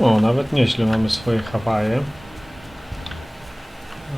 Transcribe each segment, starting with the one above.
O, nawet nieźle mamy swoje Hawaje.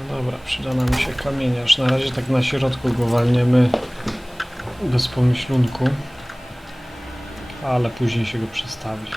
No dobra, przyda nam się kamieniarz. Na razie tak na środku go walniemy bez pomyślunku. Ale później się go przestawi.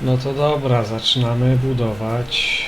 No to dobra, zaczynamy budować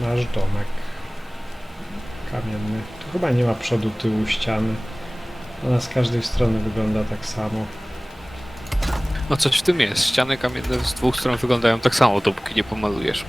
nasz domek kamienny. Tu chyba nie ma przodu, tyłu ściany. Ona z każdej strony wygląda tak samo. No coś w tym jest. Ściany kamienne z dwóch stron wyglądają tak samo, dopóki nie pomalujesz.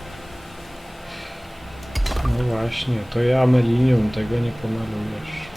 No właśnie, to ja linią tego nie pomalujesz.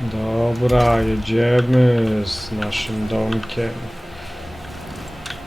Dobra, jedziemy z naszym domkiem.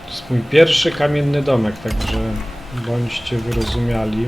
To jest mój pierwszy kamienny domek, także bądźcie wyrozumiali.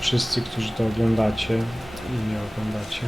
Wszyscy, którzy to oglądacie i nie oglądacie.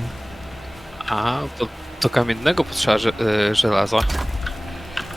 A, to do kamiennego potrzeba że, e, żelaza.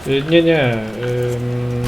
Y, Nie, nie. ym,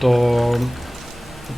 Do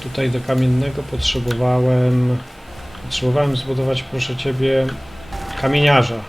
tutaj do kamiennego potrzebowałem potrzebowałem zbudować proszę ciebie kamieniarza.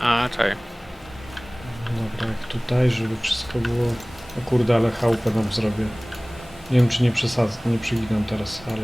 A, czaj. Dobra, jak tutaj, żeby wszystko było. O kurde, ale chałupę nam zrobię. Nie wiem czy nie przesadzę, nie przyginam teraz, ale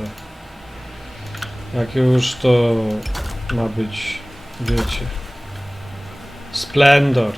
jak już to ma być, wiecie. Splendor.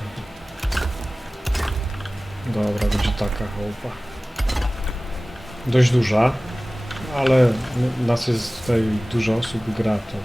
Dobra, będzie taka chałupa. Dość duża, ale nas jest tutaj dużo osób gra, to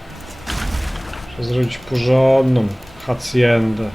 trzeba zrobić porządną haciendę.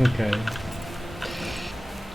Okej.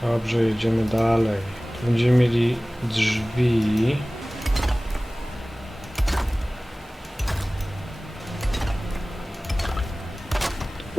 Dobrze, jedziemy dalej. Będziemy mieli drzwi.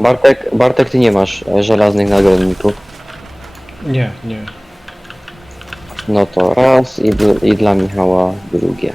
Bartek, Bartek, ty nie masz e, żelaznych nagrodników. Nie, nie. No to raz i, dl- i dla Michała drugie.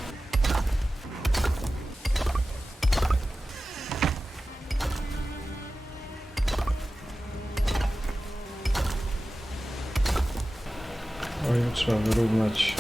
Oj, trzeba wyrównać.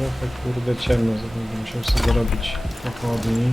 Trochę kurde ciemno, będę musiał sobie robić pochodni.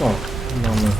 O, mamy.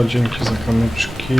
O, dzięki za kamyczki.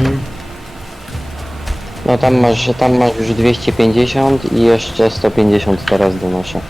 No tam masz, tam masz już 250 i jeszcze 150 teraz donoszę.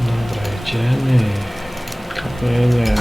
Dobra, jedziemy. Kamienie.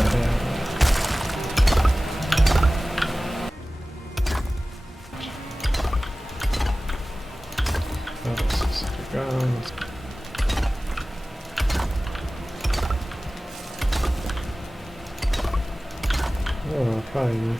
Teraz jest elegancko. Fajnie.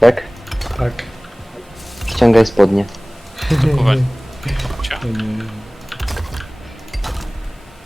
Tak? Tak. Ściągaj spodnie. Dokładnie. Nie, nie.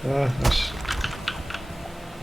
A, aż.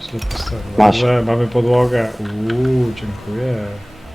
Źle postawiłem. Masz. Dobrze, mamy podłogę. Uuu, dziękuję.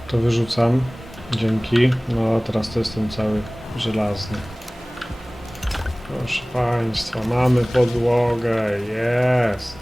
To wyrzucam. Dzięki. No, teraz to jestem cały żelazny. Proszę Państwa, mamy podłogę. Jest.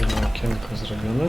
Jedno okienko zrobione.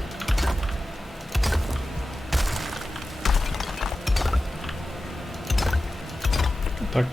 Tak.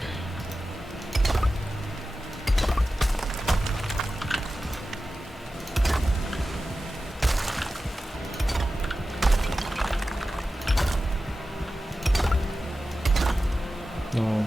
No.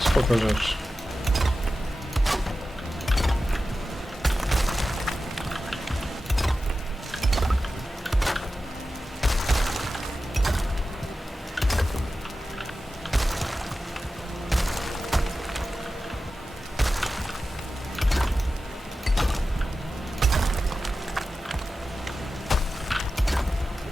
Spoko rzecz.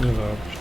No dobrze.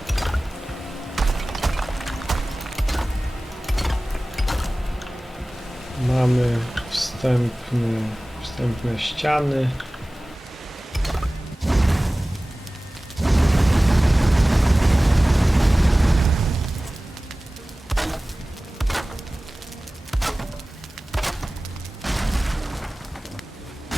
Mamy wstępny, wstępne ściany.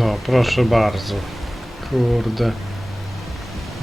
No, proszę bardzo. Kurde.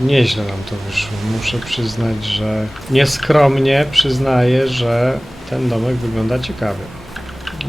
Nieźle nam to wyszło. Muszę przyznać, że nieskromnie przyznaję, że ten domek wygląda ciekawie.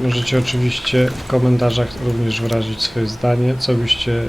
Możecie oczywiście w komentarzach również wyrazić swoje zdanie, co byście, e,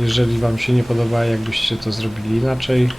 jeżeli Wam się nie podoba, jakbyście to zrobili inaczej,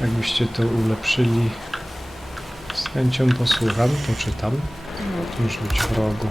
jakbyście to ulepszyli. Z chęcią posłucham, poczytam. No, to już być w rogu.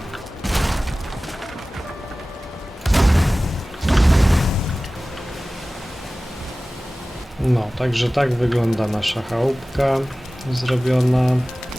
No, także tak wygląda nasza chałupka zrobiona.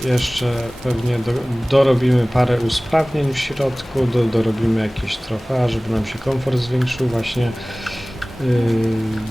Jeszcze pewnie do, dorobimy parę usprawnień w środku, do, dorobimy jakieś trofea, żeby nam się komfort zwiększył. Właśnie yy,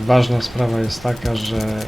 ważna sprawa jest taka, że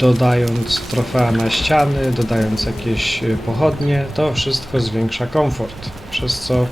dodając trofea na ściany, dodając jakieś yy, pochodnie, to wszystko zwiększa komfort, przez co yy,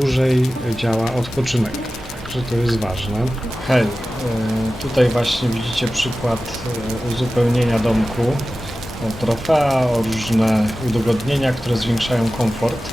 dłużej działa odpoczynek. Także to jest ważne. Hej, y, tutaj właśnie widzicie przykład y, uzupełnienia domku o trofea, o różne udogodnienia, które zwiększają komfort.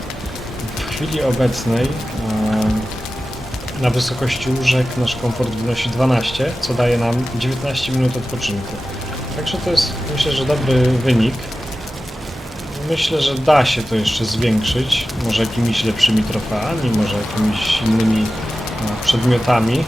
W chwili obecnej y, na wysokości łóżek nasz komfort wynosi 12, co daje nam 19 minut odpoczynku. Także to jest myślę, że dobry wynik. Myślę, że da się to jeszcze zwiększyć. Może jakimiś lepszymi trofeami, może jakimiś innymi przedmiotami.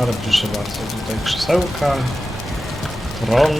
Ale proszę bardzo, tutaj krzesełka, tron.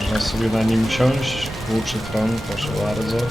Można sobie na nim siąść. Włóczy tron, proszę bardzo.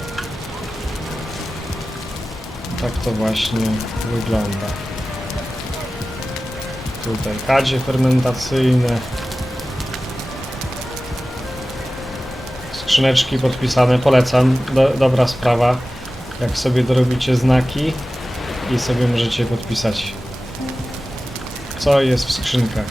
Tak to właśnie wygląda. Tutaj kadzie fermentacyjne. Skrzyneczki podpisane, polecam. Do, dobra sprawa. Jak sobie dorobicie znaki i sobie możecie podpisać co jest w skrzynkach.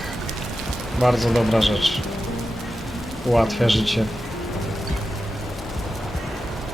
Bardzo dobra rzecz. Ułatwia życie.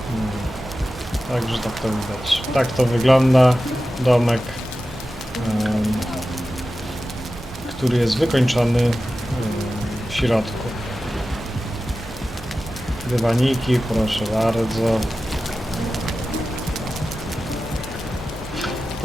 Hmm. Także tak to widać. Tak to wygląda domek, em, który jest wykończony em, w środku. Dywaniki, proszę bardzo.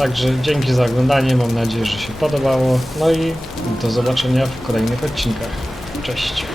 Także dzięki za oglądanie, mam nadzieję, że się podobało. No i do zobaczenia w kolejnych odcinkach. Cześć.